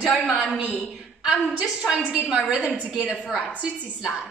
don't mind me. I'm just trying to get my rhythm together for our Tootsie Slide.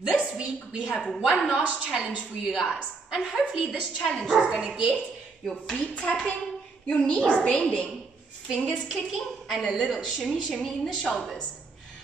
This week we have one last challenge for you guys. And hopefully this challenge is going to get your feet tapping, your knees bending, fingers clicking, and a little shimmy shimmy in the shoulders.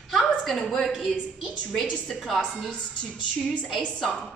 How it's going to work is each register class needs to choose a song.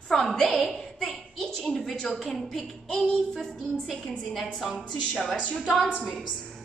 From there, the, each individual can pick any 15 seconds in that song to show us your dance moves.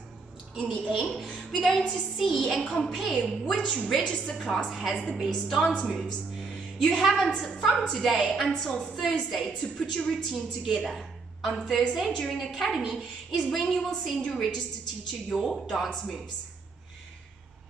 In the end, we're going to see and compare which register class has the best dance moves. You have until, from today until Thursday to put your routine together. On Thursday during Academy is when you will send your register teacher your dance moves.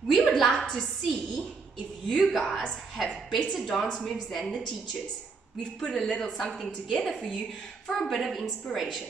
We would like to see if you guys have better dance moves than the teachers. We've put a little something together for you for a bit of inspiration.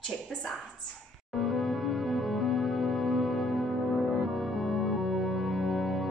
Check this out.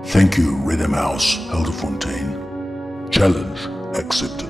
Thank you, Reddam House, Helderfontein. Challenge accepted.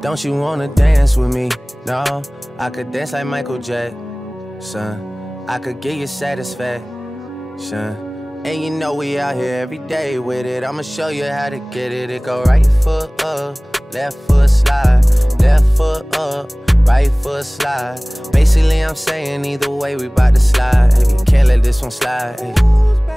Don't you wanna dance with me? No, I could dance like Michael Jackson. I could give you satisfaction. Son. And you know we out here every day with it. I'ma show you how to get it. It go right foot up, left foot slide, left foot up, right foot slide. Basically, I'm saying either way we bout to slide. Hey, can't let this one slide. Hey.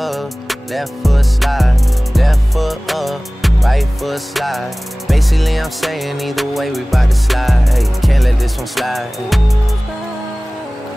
Up, left foot slide, left foot up right foot slide. Basically, I'm saying either way, we bout to slide. Hey, can't let this one slide.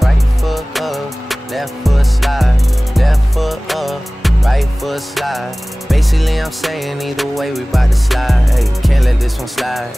Right foot up, left foot slide. Left foot up, right foot slide. Basically, I'm saying either way, we bout to slide. Hey, can't let this one slide.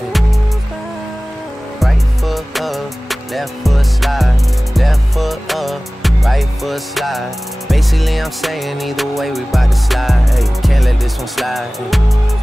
Right foot up, left foot slide. Left foot up, right foot slide. Basically, I'm saying either way, we bout to slide. Hey, can't let this one slide. Hey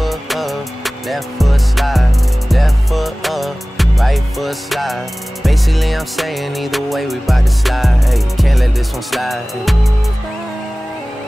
foot up, left foot slide, left foot up, right foot slide. Basically, I'm saying either way, we bout to slide. Hey, can't let this one slide.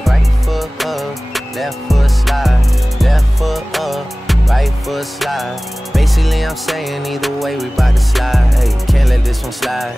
Right foot up, left foot slide, left foot up, right foot slide. Basically, I'm saying either way, we bout to slide. This one slide.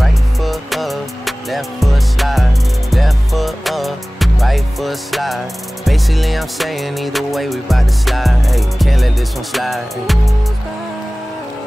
Right foot up, left foot slide, left foot up, right foot slide. Basically, I'm saying either way, we bout to slide. Hey, can't let this one slide.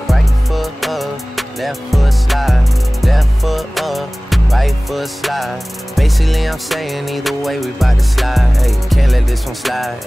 Right foot up, left foot slide. Left foot up, right foot slide. Basically, I'm saying either way, we bout to slide. Hey, can't let this one slide.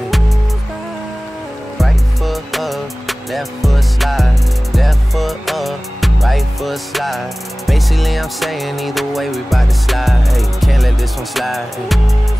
Right foot up, left foot slide. Left foot up, right foot slide. Basically, I'm saying either way, we bout to slide. Hey, can't let this one slide. Hey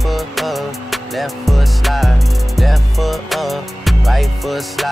foot up, left foot slide, left foot up, right foot slide.